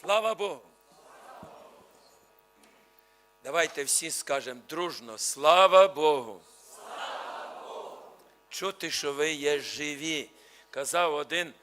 Слава Богу. Давайте всі скажемо дружно, слава Богу. Чути, що ви є живі. Казав один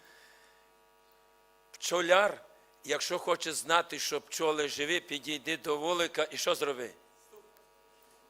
пчоляр, якщо хоче знати, що пчоли живі, підійди до вулика і що зроби?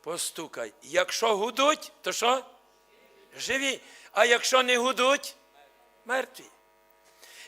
Постукай. Якщо гудуть, то що? Живі. А якщо не гудуть, мертві.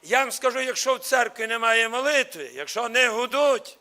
Я вам скажу, якщо в церкві немає молитви, якщо не гудуть,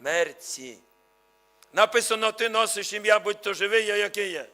мерці. Написано, ти носиш ім'я, будь то живий, а який є.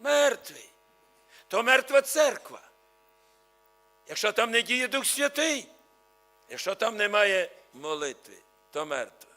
Мертвий. То мертва церква. Якщо там не діє Дух Святий, якщо там немає молитви, то мертва.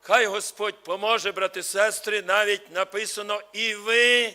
Хай Господь поможе, брати сестри, навіть написано, і ви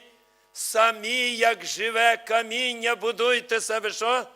самі, як живе каміння, будуйте себе що?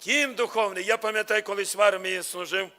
Дім духовний. Я пам'ятаю, колись в армії служив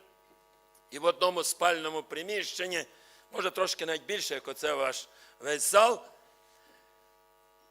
і в одному спальному приміщенні, може трошки навіть більше, як оце ваш весь зал,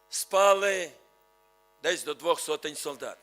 спали десь до двох сотень солдат.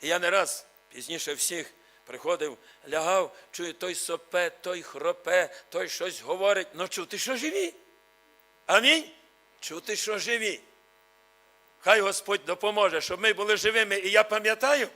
І я не раз пізніше всіх приходив, лягав, чую, той сопе, той хропе, той щось говорить. Ну чути, що живі. Амінь. Чути, що живі. Хай Господь допоможе, щоб ми були живими. І я пам'ятаю,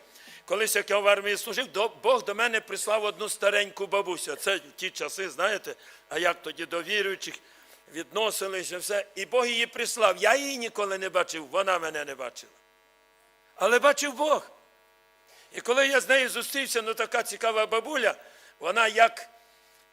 колись як я в армії служив, Бог до мене прислав одну стареньку бабусю. Це в ті часи, знаєте, а як тоді до віруючих відносилися все. І Бог її прислав. Я її ніколи не бачив, вона мене не бачила. Але бачив Бог. І коли я з нею зустрівся, ну така цікава бабуля, вона як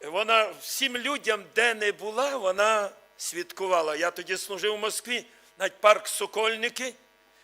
вона всім людям, де не була, вона свідкувала. Я тоді служив у Москві, навіть парк Сокольники.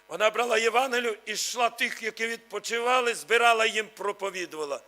Вона брала Євангелію і йшла тих, які відпочивали, збирала їм, проповідувала.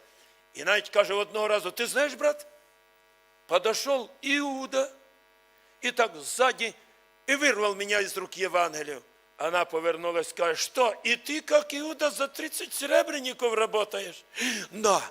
І навіть каже одного разу: ти знаєш, брат? Подошел Иуда и так сзади и вырвал меня из рук Евангелию. Она повернулась, каже, что, и ты, как Иуда, за 30 серебряников работаешь? Да,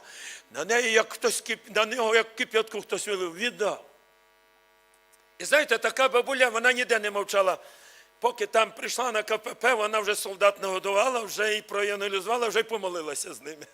на неї як хтось на нього як кип'ятку хтось вилив, віддав. І знаєте, така бабуля, вона ніде не мовчала. Поки там прийшла на КПП, вона вже солдат нагодувала, вже і проаналізувала, вже й помолилася з ними.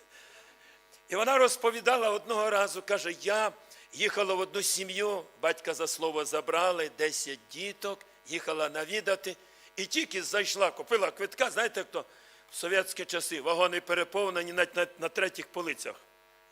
І вона розповідала одного разу, каже, я їхала в одну сім'ю, батька за слово забрали, 10 діток, їхала навідати, і тільки зайшла, купила квитка, знаєте, як то в совєтські часи вагони переповнені навіть на, на третіх полицях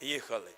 їхали.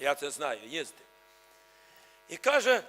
Я це знаю, їздив. І каже,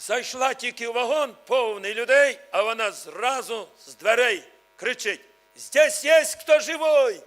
зайшла тільки в вагон, повний людей, а вона зразу з дверей кричить: Здесь є хто живой.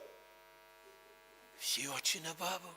Всі очі на бабу.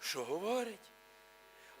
Що говорить?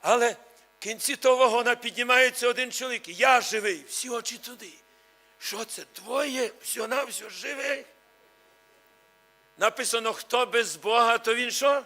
Але в кінці того вагона піднімається один чоловік. Я живий, всі очі туди. Що це? Двоє, все на все живих. Написано, хто без Бога, то він що?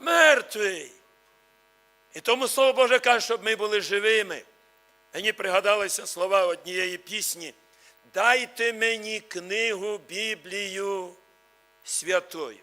Мертвий. І тому Слово Боже каже, щоб ми були живими. Мені пригадалися слова однієї пісні. Дайте мені книгу Біблію святою.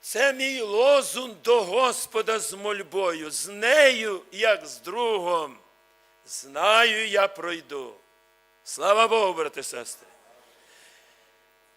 Це мій лозунг до Господа з мольбою. З нею, як з другом. Знаю, я пройду. Слава Богу, брати сестри.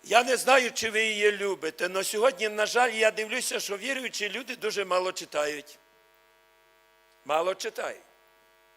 Я не знаю, чи ви її любите, але сьогодні, на жаль, я дивлюся, що віруючі люди дуже мало читають. Мало читають.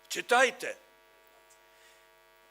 Читайте.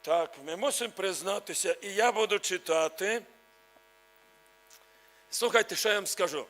Так, ми мусимо признатися, і я буду читати. Слухайте, що я вам скажу.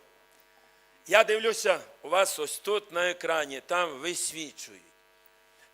Я дивлюся, у вас ось тут на екрані, там висвічують.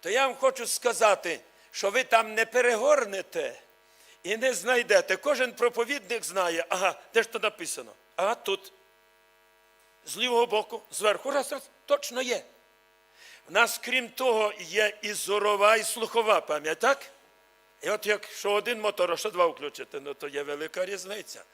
То я вам хочу сказати, що ви там не перегорнете і не знайдете. Кожен проповідник знає, ага, де ж то написано? Ага, тут. З лівого боку, зверху, раз, раз, точно є. В нас, крім того, є і зорова, і слухова пам'ять, так? І от якщо один мотор, а що два включити, ну то є велика різниця.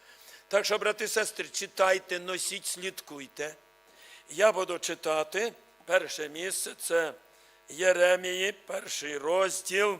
Так що, брати і сестри, читайте, носіть, слідкуйте. Я буду читати перше місце це Єремії, перший розділ.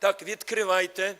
Так, відкривайте.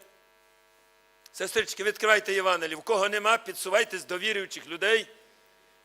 Сестрички, відкривайте Євангелію. В кого нема, підсувайтесь до віруючих людей.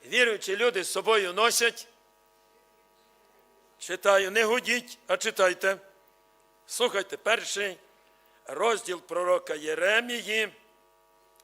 Віруючі люди з собою носять. Читаю, не гудіть, а читайте. Слухайте, перший розділ пророка Єремії,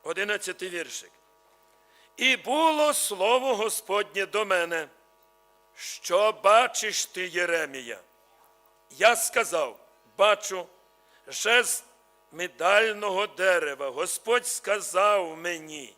11 віршик. І було слово Господнє до мене, що бачиш ти, Єремія? Я сказав, бачу, жест медального дерева. Господь сказав мені,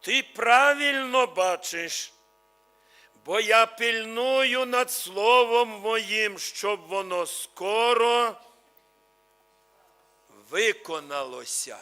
ти правильно бачиш, бо я пильную над словом моїм, щоб воно скоро виконалося.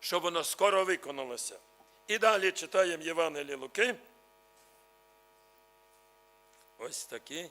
Щоб воно скоро виконалося. І далі читаємо Євангеліє Луки. Ось такі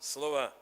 слова.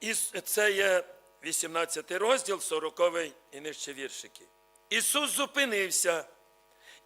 І це є 18 розділ, 40 і нижче віршики. Ісус зупинився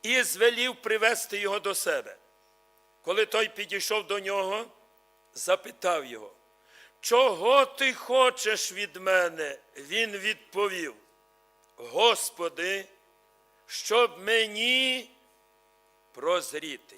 і звелів привести його до себе. Коли той підійшов до нього, запитав його, чого ти хочеш від мене? Він відповів, Господи, щоб мені прозріти.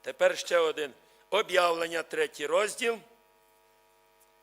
Тепер ще один об'явлення, третій розділ,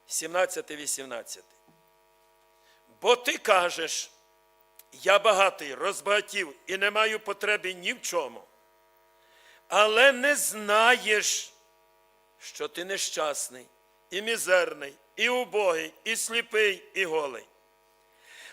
17-18. Бо ти кажеш, я багатий, розбагатів і не маю потреби ні в чому, але не знаєш, що ти нещасний, і мізерний, і убогий, і сліпий, і голий.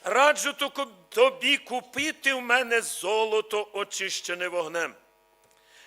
Раджу тобі купити в мене золото, очищене вогнем,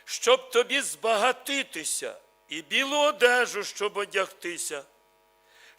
щоб тобі збагатитися, і білу одежу, щоб одягтися,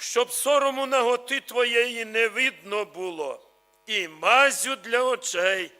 щоб сорому наготи твоєї не видно було, і мазю для очей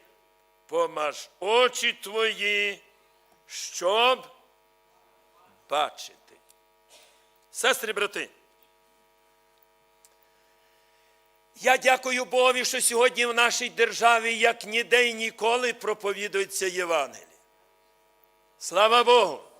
помаж очі твої, щоб бачити. Сестри, брати, я дякую Богові, що сьогодні в нашій державі, як ніде і ніколи, проповідується Євангеліє. Слава Богу!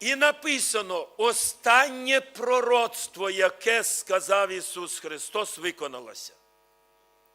І написано останнє пророцтво, яке сказав Ісус Христос, виконалося.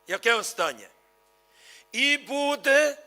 Яке останнє? І буде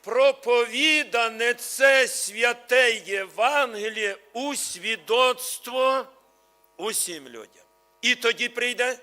проповідане це святе Євангеліє у свідоцтво усім людям. І тоді прийде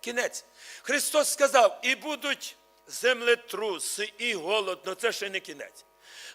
кінець. Христос сказав, і будуть землетруси, і голодно, це ще не кінець.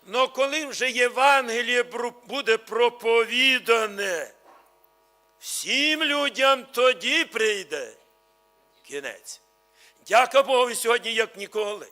Но коли вже Євангеліє буде проповідане всім людям, тоді прийде кінець. Дяка Богу сьогодні, як ніколи,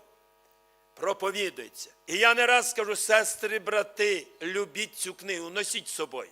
проповідується. І я не раз скажу, сестри, брати, любіть цю книгу, носіть з собою.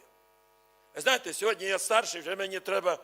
Ви знаєте, сьогодні я старший, вже мені треба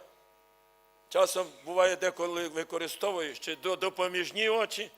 Часом буває деколи використовую ще допоміжні очі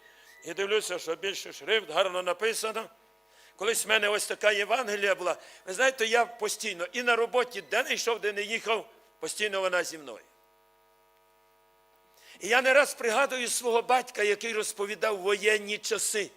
і дивлюся, що більше шрифт гарно написано. Колись в мене ось така Євангелія була. Ви знаєте, я постійно і на роботі, де не йшов, де не їхав, постійно вона зі мною. І я не раз пригадую свого батька, який розповідав воєнні часи.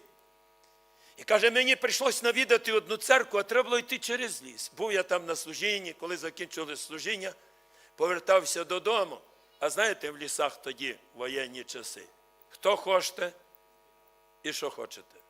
І каже, мені прийшлось навідати одну церкву, а треба було йти через ліс. Був я там на служінні, коли закінчили служіння, повертався додому. А знаєте, в лісах тоді воєнні часи. Хто хочете і що хочете.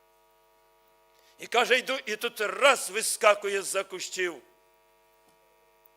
І каже, йду, і тут раз вискакує з-за кущів.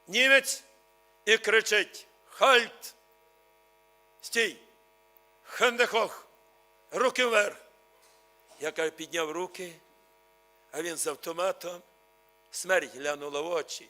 Німець і кричить: Хальт! Стій! Хендехох! Руки вверх! Я каже, підняв руки, а він з автоматом смерть глянула в очі.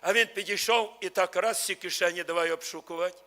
А він підійшов і так раз всі кишені давай обшукувати.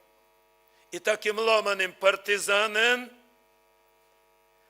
І таким ломаним партизанем.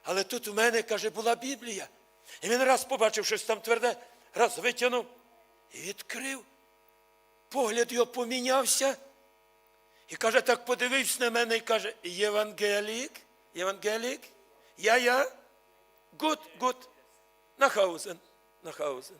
Але тут у мене, каже, була Біблія. І він раз побачив щось там тверде, раз витягнув і відкрив. Погляд його помінявся. І каже, так подивився на мене і каже, Євангелік, Євангелік, я, я, гуд, гуд, нахаузен, нахаузен.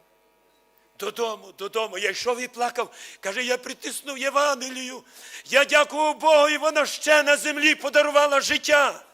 Додому, додому. Я йшов і плакав. Каже, я притиснув Євангелію. Я дякував Богу, і вона ще на землі подарувала життя.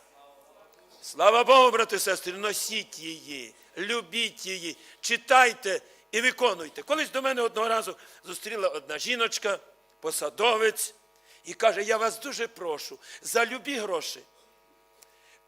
Слава Богу, брати і сестри, носіть її, любіть її, читайте і виконуйте. Колись до мене одного разу зустріла одна жіночка, посадовець, і каже, я вас дуже прошу, за любі гроші.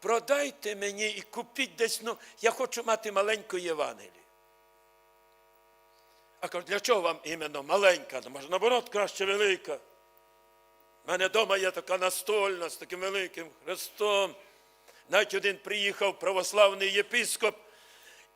Продайте мені і купіть десь, ну, я хочу мати маленьку Євангелію. А кажу, для чого вам іменно маленька? Ну, може, наоборот, краще велика. У мене вдома є така настольна з таким великим хрестом. Навіть один приїхав православний єпископ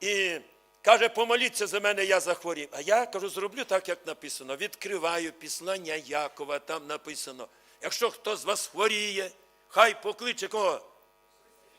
і каже, помоліться за мене, я захворів. А я кажу, зроблю так, як написано. Відкриваю післання Якова, там написано. Якщо хто з вас хворіє, хай покличе кого?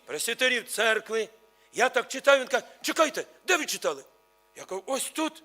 Пресвітерів церкви. Я так читаю, він каже, чекайте, де ви читали? Я кажу, ось тут.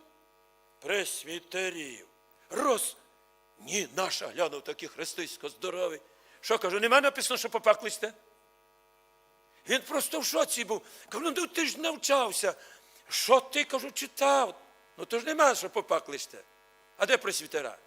Пресвітерів. Рос. Ні, наша глянув такий христисько здоровий. Що кажу, нема написано, що попаклисте? Він просто в шоці був. Кажу, ну ти ж навчався. Що ти, кажу, читав? Ну то ж нема, що попаклисте. А де пресвітера?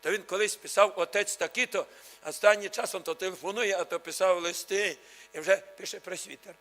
То він колись писав отець такий-то, останнім часом то телефонує, а то писав листи і вже пише пресвітер.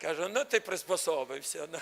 Кажу, ну ти приспособився. Ну.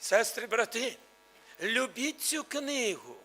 Сестри, брати, любіть цю книгу,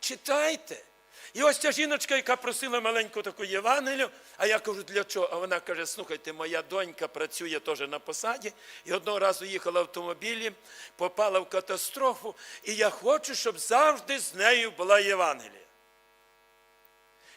читайте. І ось ця жіночка, яка просила маленьку таку Євангелію, а я кажу, для чого? А вона каже, слухайте, моя донька працює теж на посаді, і одного разу їхала в автомобілі, попала в катастрофу, і я хочу, щоб завжди з нею була Євангелія.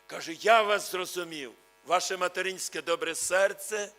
Каже, я вас зрозумів, ваше материнське добре серце.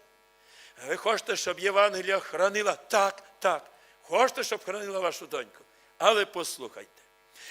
Ви хочете, щоб Євангелія хранила? Так, так. Хочете, щоб хранила вашу доньку. Але послухайте,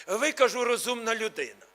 ви кажу, розумна людина.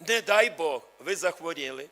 Не дай Бог, ви захворіли.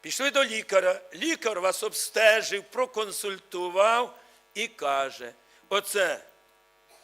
Пішли до лікаря, лікар вас обстежив, проконсультував і каже: оце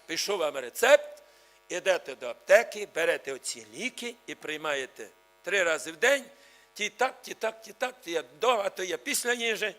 пішов вам рецепт, ідете до аптеки, берете оці ліки і приймаєте три рази в день, ті так, ті так, ті так, ті є до, то є після їжі.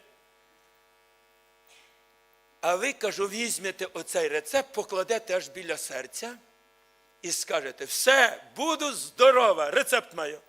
А ви, кажу, візьмете оцей рецепт, покладете аж біля серця і скажете, все, буду здорова, рецепт маю.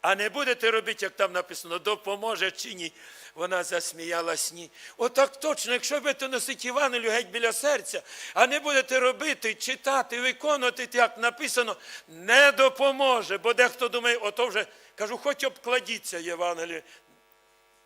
А не будете робити, як там написано, допоможе чи ні. Вона засміялась ні. Отак точно, якщо будете носити Івангелію геть біля серця, а не будете робити, читати, виконувати, як написано, не допоможе. Бо дехто думає, ото вже, кажу, хоч обкладіться Євангелію.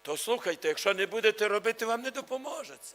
То слухайте, якщо не будете робити, вам не допоможе це.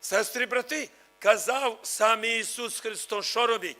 Сестри, брати, казав сам Ісус Христос, що робіть?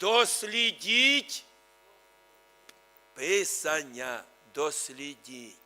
Дослідіть Писання, дослідіть.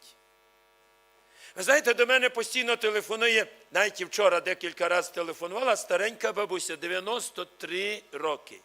Ви знаєте, до мене постійно телефонує, навіть і вчора декілька разів телефонувала старенька бабуся, 93 роки.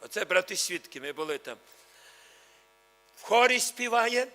Оце брати свідки, ми були там. В хорі співає,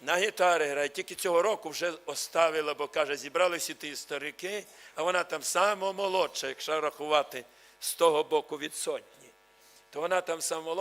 на гітари грає. Тільки цього року вже оставила, бо каже, зібрали всі ті старики, а вона там сама якщо рахувати з того боку від сотні. То вона там сама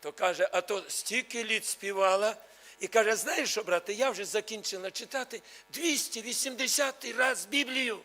то каже, а то стільки літ співала. І каже, знаєш що, брате, я вже закінчила читати 280 раз Біблію.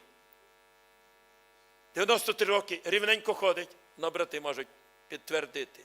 93 роки рівненько ходить, ну, брати можуть підтвердити.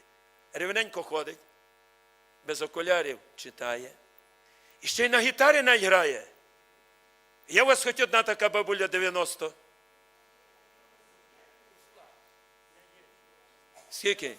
Рівненько ходить, без окулярів читає. І ще й на гітарі навіть грає. Є у вас хоч одна така бабуля 90? Скільки?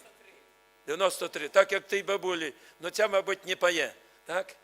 93. Так як тій бабулі. Ну ця, мабуть, не пає. Так?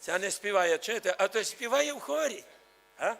Ця не співає. Чуєте? А то співає в хорі. А?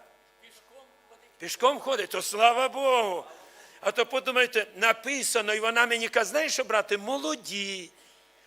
Пішком ходить, то слава Богу. А то подумайте, написано, і вона мені каже, знаєш, що брати, молоді,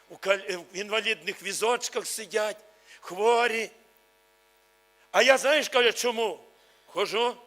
в інвалідних візочках сидять, хворі. А я знаєш, каже, чому? Хожу.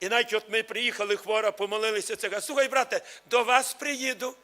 І навіть от ми приїхали хвора, помолилися, це каже, слухай, брате, до вас приїду.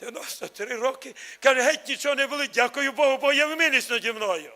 93 роки. Каже, геть нічого не болить, дякую Богу, бо я милість наді мною.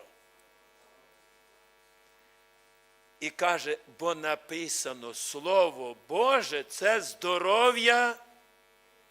І каже, бо написано Слово Боже, це здоров'я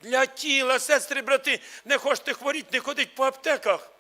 для тіла. Сестри, брати, не хочете хворіти, не ходіть по аптеках.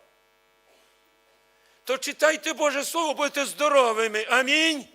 То читайте Боже Слово, будете здоровими. Амінь.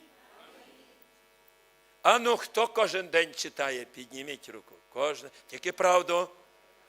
А ну хто кожен день читає, підніміть руку. Кожен. Тільки правду.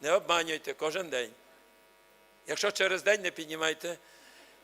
Не обманюйте кожен день. Якщо через день не піднімайте,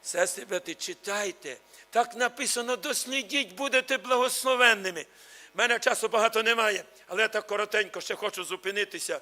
сестри, брати, читайте. Так написано, дослідіть, будете благословенними. У мене часу багато немає, але я так коротенько ще хочу зупинитися.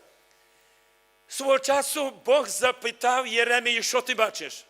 Свого часу Бог запитав Єремії, що ти бачиш?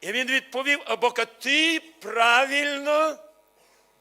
І він відповів, або ти правильно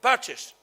бачиш.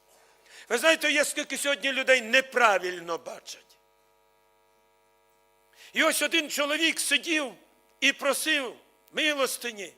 Ви знаєте, є скільки сьогодні людей неправильно бачать. І ось один чоловік сидів і просив милостині,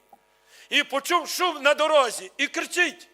і почув шум на дорозі і кричить.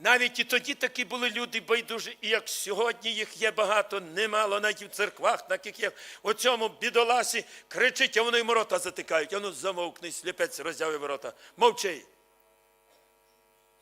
Навіть і тоді такі були люди байдужі, і як сьогодні їх є багато, немало навіть в церквах, так як є у цьому бідоласі, кричить, а вони йому рота затикають. А ну замовкни, сліпець роззявив рота. Мовчи.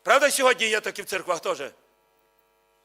Правда, сьогодні є такі в церквах теж?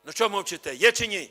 Ну чого мовчите? Є чи ні?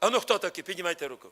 А ну хто такий? Піднімайте руку.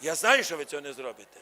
Я знаю, що ви цього не зробите.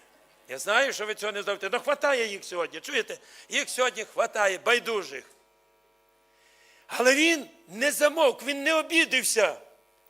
Я знаю, що ви цього не зробите. Ну хватає їх сьогодні. Чуєте? Їх сьогодні хватає, байдужих. Але він не замовк, він не обідився.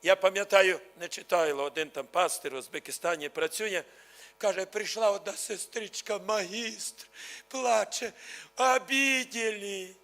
Я пам'ятаю, не читаю, один там пастир у Узбекистані працює. Каже, прийшла одна сестричка, магістр, плаче, обіділі.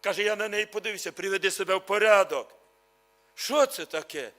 Каже, я на неї подивився, приведи себе в порядок. Що це таке?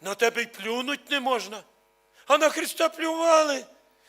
На тебе й плюнуть не можна. А на Христа плювали,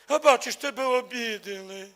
а бачиш, тебе обідали.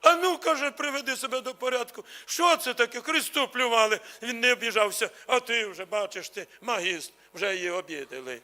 А ну, каже, приведи себе до порядку. Що це таке? Христу плювали, він не обіжався, а ти вже бачиш, ти магіст, вже її обідали.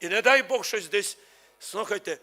І не дай Бог щось десь. Слухайте,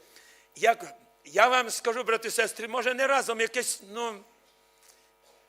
як я вам скажу, брати і сестри, може не разом якесь, ну,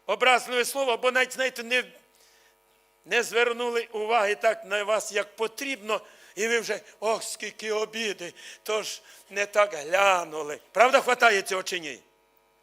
образливе слово, бо навіть, знаєте, не, не звернули уваги так на вас, як потрібно, і ви вже, ох, скільки обіди, тож не так глянули. Правда, хватає цього чи ні?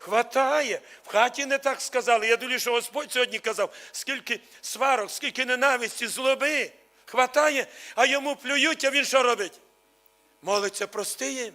Хватає. В хаті не так сказали. Я думаю, що Господь сьогодні казав, скільки сварок, скільки ненависті, злоби. Хватає, а йому плюють, а він що робить? Молиться, прости їм.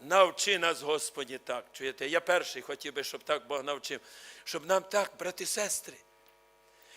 Навчи нас, Господі, так. Чуєте? Я перший хотів би, щоб так Бог навчив, щоб нам так, брати і сестри.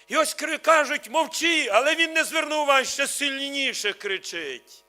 І ось кажуть, мовчи, але він не звернув уваги, ще сильніше кричить.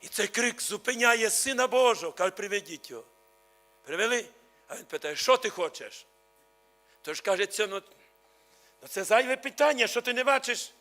І цей крик зупиняє Сина Божого, каже, приведіть його. Привели? А він питає, що ти хочеш? Тож каже, це, ну, ну, це зайве питання, що ти не бачиш.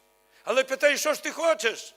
Але питає, що ж ти хочеш?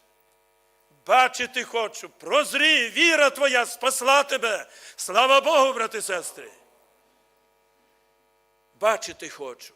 Бачити хочу, прозрі, віра твоя спасла тебе. Слава Богу, брати і сестри. Бачити хочу.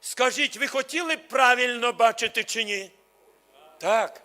Скажіть, ви хотіли правильно бачити чи ні? Так.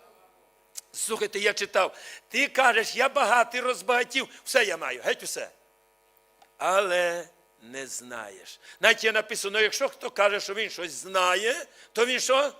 Слухайте, я читав. Ти кажеш, я багатий, розбагатів, все я маю, геть усе. Але не знаєш. Навіть є написано, якщо хто каже, що він щось знає, то він що?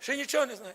Ще нічого не знає.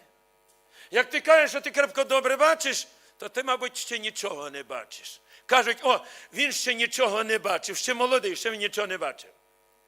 Як ти кажеш, що ти крепко добре бачиш, то ти, мабуть, ще нічого не бачиш. Кажуть, о, він ще нічого не бачив, ще молодий, ще він нічого не бачив.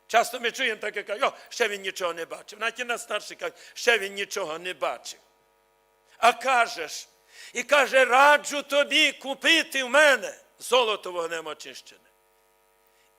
Часто ми чуємо таке, кажуть, о, ще він нічого не бачив. Навіть і на старші кажуть, ще він нічого не бачив. А кажеш, і каже, раджу тобі купити в мене золото вогнем очищене.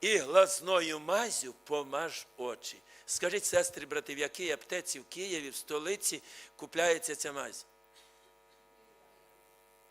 І глазною мазю помаж очі. Скажіть, сестри, брати, в якій аптеці в Києві, в столиці купляється ця мазь?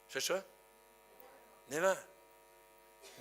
Що що? Нема?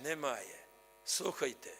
Немає. Слухайте.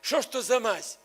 Що ж то за мазь?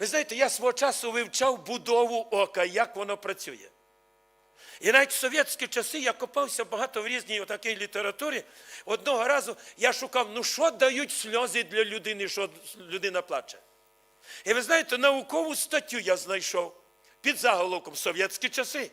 Ви знаєте, я свого часу вивчав будову ока, як воно працює. І навіть в совєтські часи я копався багато в різній такій літературі. Одного разу я шукав, ну що дають сльози для людини, що людина плаче. І ви знаєте, наукову статтю я знайшов під заголовком Совєтські часи.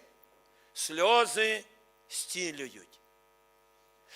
Сльози стілюють.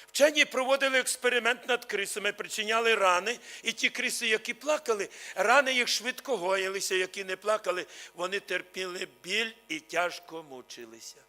Вчені проводили експеримент над крисами, причиняли рани, і ті криси, які плакали, рани їх швидко гоїлися, які не плакали, вони терпіли біль і тяжко мучилися.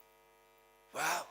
Вау!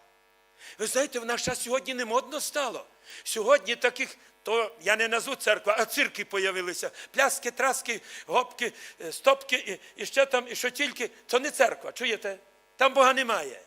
Ви знаєте, в наш час сьогодні не модно стало. Сьогодні таких, то я не назву церква, а цирки появилися. Пляски, траски, гопки, е, стопки і, і ще там, і що тільки, то не церква, чуєте? Там Бога немає.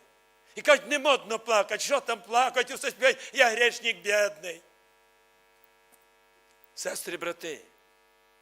І кажуть, не модно плакати, що там плакати, все співають, я грешник бідний. Сестри, брати,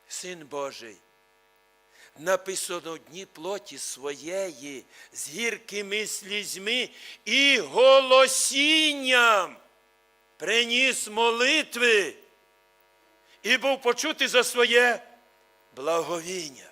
син Божий, написано дні плоті своєї з гіркими слізьми і голосінням приніс молитви і був почутий за своє благовіння.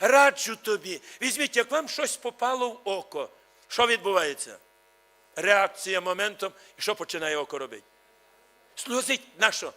Раджу тобі, візьміть, як вам щось попало в око, що відбувається? Реакція моментом, і що починає око робити? Сльозить на що?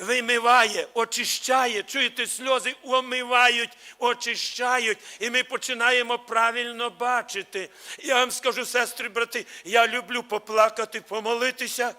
Вимиває, очищає. Чуєте, сльози омивають, очищають, і ми починаємо правильно бачити. Я вам скажу, сестри, брати, я люблю поплакати, помолитися.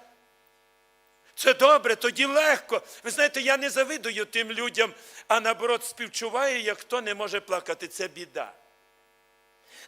Це добре, тоді легко. Ви знаєте, я не завидую тим людям, а наоборот співчуваю, як хто не може плакати. Це біда.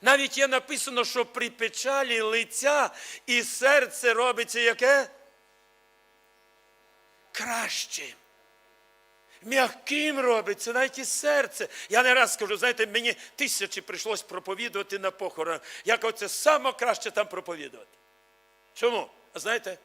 Навіть є написано, що при печалі лиця і серце робиться яке? Кращим. М'яким робиться, навіть і серце. Я не раз скажу, знаєте, мені тисячі прийшлось проповідувати на похоронах. Як оце саме краще там проповідувати. Чому? А знаєте?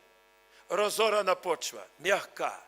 Розорана почва, м'яка.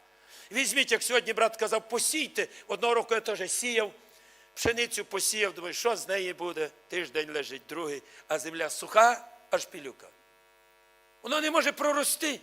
Візьміть, як сьогодні брат казав, посійте. Одного року я теж сіяв, пшеницю посіяв, думаю, що з неї буде? Тиждень лежить, другий, а земля суха, аж пілюка. Воно не може прорости.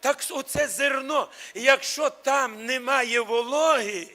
Так оце зерно, якщо там немає вологи,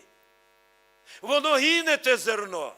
воно гине те зерно.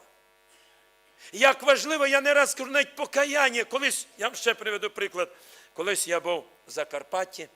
Як важливо, я не раз скажу, навіть покаяння. Колись, я вам ще приведу приклад. Колись я був в Закарпатті,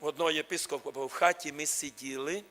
в одного єпископа був в хаті, ми сиділи,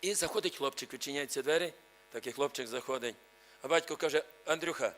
і заходить хлопчик, відчиняються двері, такий хлопчик заходить. А батько каже: Андрюха,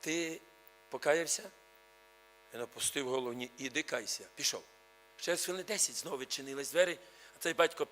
ти покаявся? Він опустив голову, іди кайся. Пішов. Ще хвилин 10 знову відчинились двері, а цей батько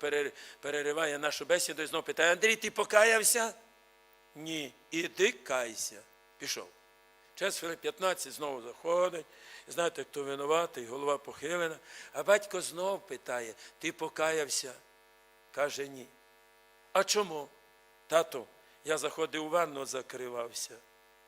перериває нашу бесіду і знову питає: Андрій, ти покаявся? Ні, іди кайся. Пішов. Через хвилин 15 знову заходить. Знаєте, хто винуватий, голова похилена. А батько знов питає: ти покаявся? Каже ні. А чому? Тато, я заходив у ванну, закривався,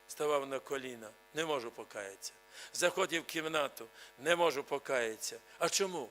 ставав на коліна, не можу покаятися. Заходив в кімнату, не можу покаятися. А чому?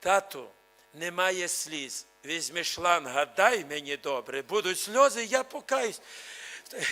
Тато, немає сліз. Візьми шланга, дай мені добре, будуть сльози, я покаюсь.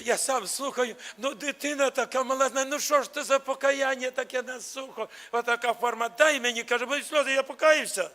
Я сам слухаю, ну дитина така молодна, ну що ж це за покаяння таке на сухо, отака форма, дай мені, каже, будуть сльози, я покаюся.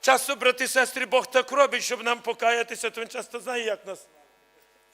Часто, брати, сестри, Бог так робить, щоб нам покаятися, то він часто знає, як нас.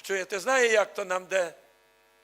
Чуєте, знає, як то нам де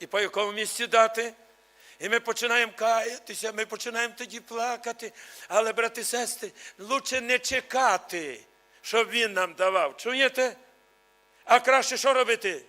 і по якому місці дати. І ми починаємо каятися, ми починаємо тоді плакати. Але, брати, і сестри, лучше не чекати, щоб він нам давав. Чуєте? А краще що робити?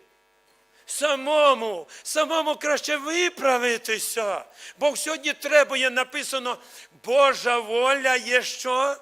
Самому, самому краще виправитися. Бо сьогодні требує написано, Божа воля є що?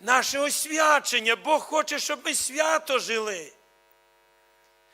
Наше освячення. Бог хоче, щоб ми свято жили.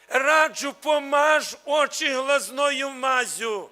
Раджу, помаж очі глазною мазю,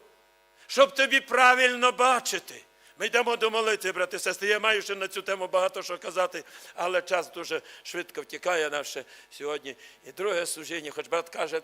щоб тобі правильно бачити. Ми йдемо до молитви, брати і сестри. Я маю ще на цю тему багато що казати, але час дуже швидко втікає наше сьогодні. І друге служіння, хоч брат каже,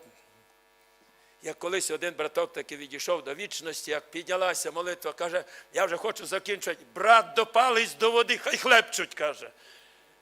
як колись один браток таки відійшов до вічності, як піднялася молитва, каже, я вже хочу закінчувати. Брат допались до води, хай хлебчуть, каже.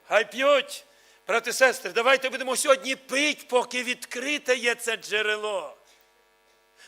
Хай п'ють. Брати і сестри, давайте будемо сьогодні пити, поки відкрите є це джерело.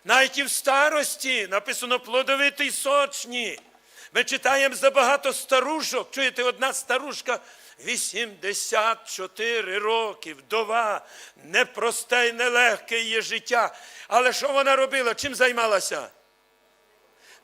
Навіть і в старості написано плодовитий сочні. Ми читаємо забагато старушок. Чуєте, одна старушка 84 роки, вдова, непросте і нелегке її життя. Але що вона робила? Чим займалася?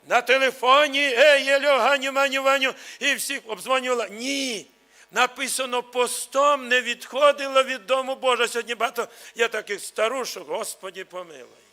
На телефоні, ей, єльо, ганю, маню, ваню, і всіх обзвонювала. Ні. Написано, постом не відходила від дому Божа. Сьогодні багато є таких старушок, Господі помилуй.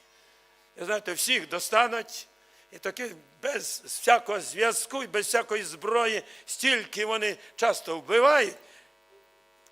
І знаєте, всіх достануть, і таких без всякого зв'язку і без всякої зброї, стільки вони часто вбивають.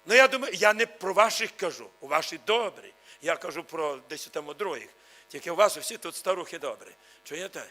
Ну, я думаю, я не про ваших кажу, у ваші добрі. Я кажу про десь там у других. Тільки у вас усі тут старухи добрі. Чуєте?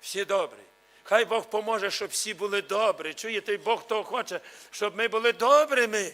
Всі добрі. Хай Бог поможе, щоб всі були добрі. Чуєте, Бог того хоче, щоб ми були добрими.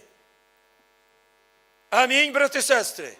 Амінь, брати і сестри.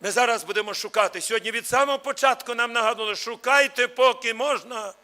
Ми зараз будемо шукати. Сьогодні від самого початку нам нагадували, шукайте, поки можна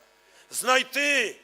знайти.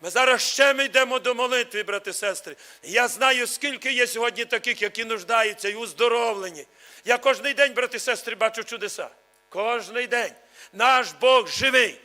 Ми зараз ще ми йдемо до молитви, брати і сестри. Я знаю, скільки є сьогодні таких, які нуждаються і уздоровлені. Я кожен день, брати і сестри, бачу чудеса. Кожний день. Наш Бог живий.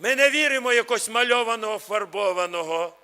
Ми не віримо якось мальованого, фарбованого.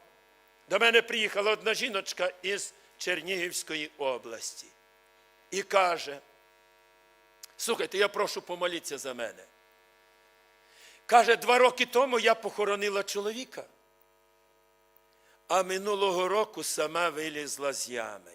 До мене приїхала одна жіночка із Чернігівської області і каже, слухайте, я прошу помоліться за мене. Каже, два роки тому я похоронила чоловіка. а минулого року сама вилізла з ями.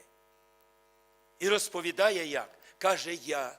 І розповідає як. Каже, я.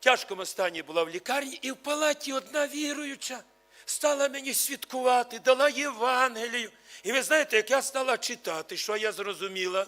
Тяжкому стані була в лікарні, і в палаті одна віруюча стала мені свідкувати, дала Євангелію. І ви знаєте, як я стала читати, що я зрозуміла.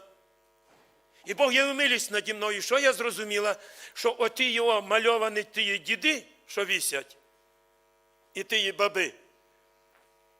І Бог є милість наді мною, що я зрозуміла, що оті його мальовані ті діди, що вісять, і тії баби,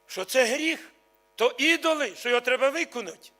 що це гріх, то ідоли, що його треба виконати.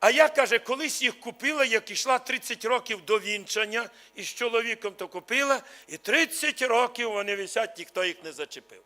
А я, каже, колись їх купила, як йшла 30 років до вінчання, і з чоловіком то купила, і 30 років вони висять, ніхто їх не зачепив.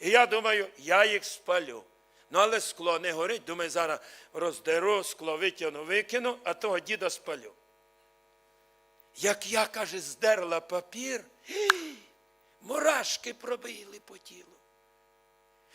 І я думаю, я їх спалю. Ну, але скло не горить, думаю, зараз роздеру, скло витягну, викину, а того діда спалю. Як я, каже, здерла папір, мурашки пробили по тілу.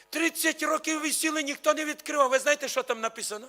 30 років висіли, ніхто не відкривав. Ви знаєте, що там написано?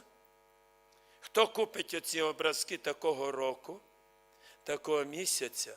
Хто купить оці образки такого року, такого місяця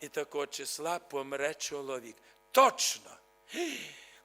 і такого числа помре чоловік. Точно.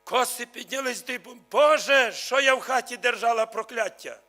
Коси піднялись дибом. Боже, що я в хаті держала прокляття.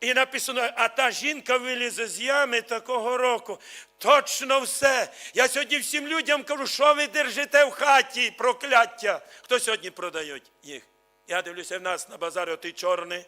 І написано, а та жінка вилізе з ями такого року. Точно все. Я сьогодні всім людям кажу, що ви держите в хаті прокляття. Хто сьогодні продають їх? Я дивлюся в нас на базарі отий чорний,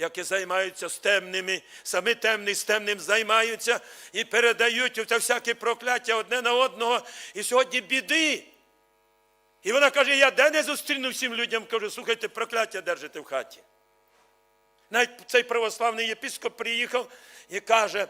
які займаються з темними, самі темні з темним займаються і передають оце всяке прокляття одне на одного. І сьогодні біди. І вона каже, я де не зустріну всім людям, кажу, слухайте, прокляття держите в хаті. Навіть цей православний єпископ приїхав і каже,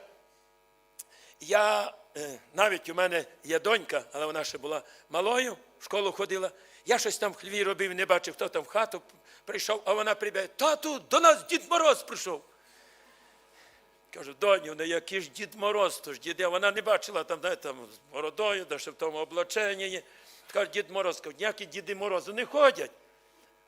я, е, навіть у мене є донька, але вона ще була малою, в школу ходила. Я щось там в хліві робив, не бачив, хто там в хату прийшов, а вона прибігає, тату, до нас Дід Мороз прийшов. Кажу, доню, ну який ж Дід Мороз, то ж дід, вона не бачила там, знаєте, там з бородою, да ще в тому облаченні. Каже, Дід Мороз, кажу, ніякі Діди Морози не ходять.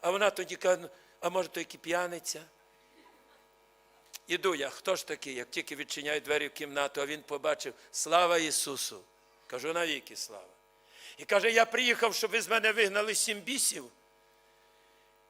А вона тоді каже, «Ну, а може, то який п'яниця? Іду я, хто ж такий, як тільки відчиняю двері в кімнату, а він побачив слава Ісусу. Кажу, навіки слава. І каже, я приїхав, щоб ви з мене вигнали сім бісів,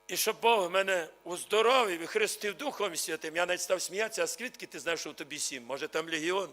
і щоб Бог мене уздоровив і хрестив Духом Святим. Я навіть став сміятися, а звідки ти знаєш, що в тобі сім? Може, там легіон?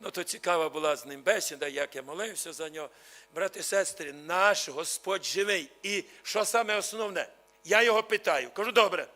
Ну, то цікава була з ним бесіда, як я молився за нього. Брати і сестри, наш Господь живий. І що саме основне? Я його питаю. Кажу, добре,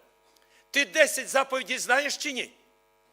ти 10 заповідей знаєш чи ні?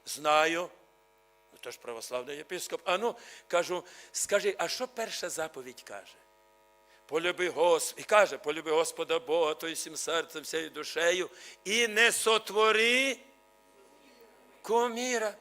Знаю. Ну, то ж православний єпископ. А ну, кажу, скажи, а що перша заповідь каже? Полюби Господа, і каже, полюби Господа Бога, то всім серцем, всією душею, і не сотвори куміра.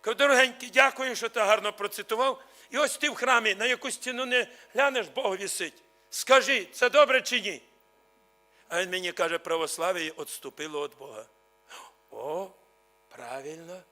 Кажу, дорогенький, дякую, що ти гарно процитував. І ось ти в храмі на яку стіну не глянеш, Бог вісить. Скажи, це добре чи ні? А він мені каже, православ'я відступило від Бога. О, правильно.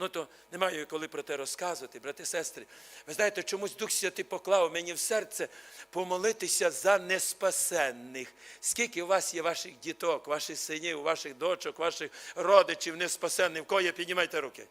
Ну то немає коли про те розказувати, брати і сестри. Ви знаєте, чомусь Дух Святий поклав мені в серце помолитися за неспасенних. Скільки у вас є ваших діток, ваших синів, ваших дочок, ваших родичів неспасенних? В кого піднімайте руки.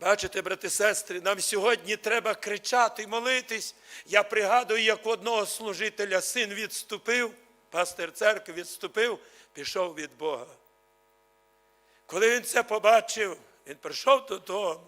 Бачите, брати сестри, нам сьогодні треба кричати молитись. Я пригадую, як у одного служителя син відступив, пастир церкви відступив, пішов від Бога. Коли він це побачив, він прийшов додому,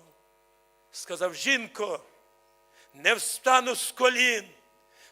сказав: жінко, не встану з колін,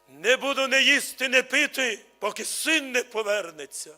не буду не їсти, не пити, поки син не повернеться.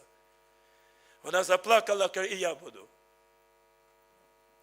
Вона заплакала, каже, і я буду.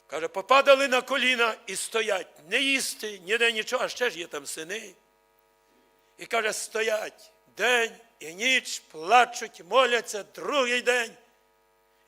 Каже, попадали на коліна і стоять, не їсти, ніде нічого, а ще ж є там сини. І каже, стоять день і ніч, плачуть, моляться другий день.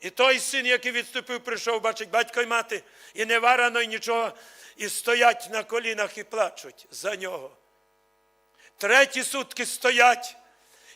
І той син, який відступив, прийшов, бачить батько й мати, і не варено, і нічого, і стоять на колінах і плачуть за нього. Треті сутки стоять,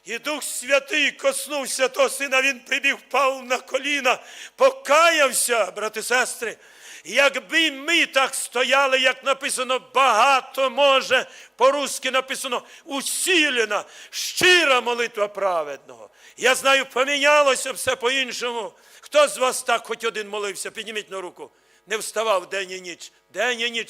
і Дух Святий коснувся того сина, він прибіг, впав на коліна, покаявся, брати сестри. Якби ми так стояли, як написано, багато може, по-русски написано усілена, щира молитва праведного. Я знаю, помінялося все по-іншому. Хто з вас так хоч один молився? Підніміть на руку. Не вставав день і ніч. День і ніч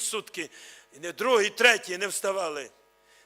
сутки. І не другий, третій не вставали.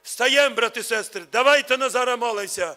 Встаємо, брати і сестри, давайте на зараз молимося.